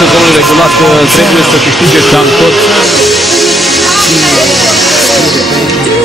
sezonul regulat trebuie să câștige cam tot.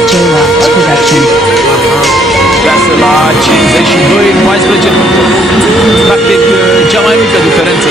J-Rock Production. Plasă la 52, 14 puncte. Practic, uh, cea mai mică diferență.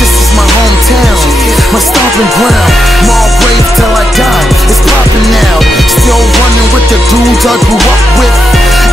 This is my hometown, my stomping ground. Mall grave till I die. It's popping now. Still running with the dudes I grew up with.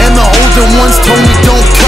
And the older ones told me don't cuff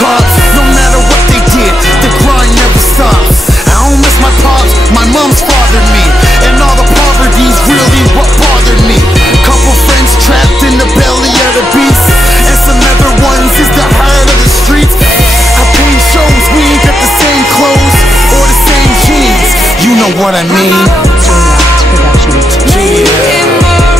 cops. No matter what they did, the grind never stops. I don't miss my pops, my mom's fathered me. And all the poverty's really what bothered me. Couple friends trapped in the belly of the beast. And some other ones is the heart of the streets. I paint shows, we ain't got the same clothes or the same jeans. You know what I mean.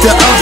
The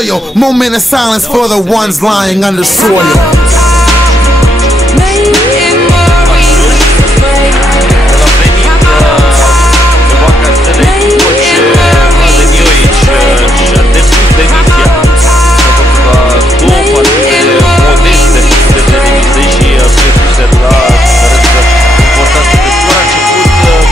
boil. Moment of silence for the ones lying under soil.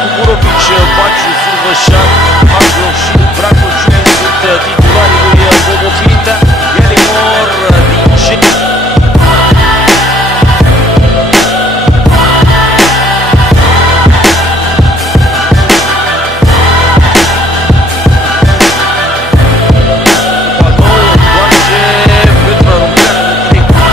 Bucurovici, Baciu, Sulvășan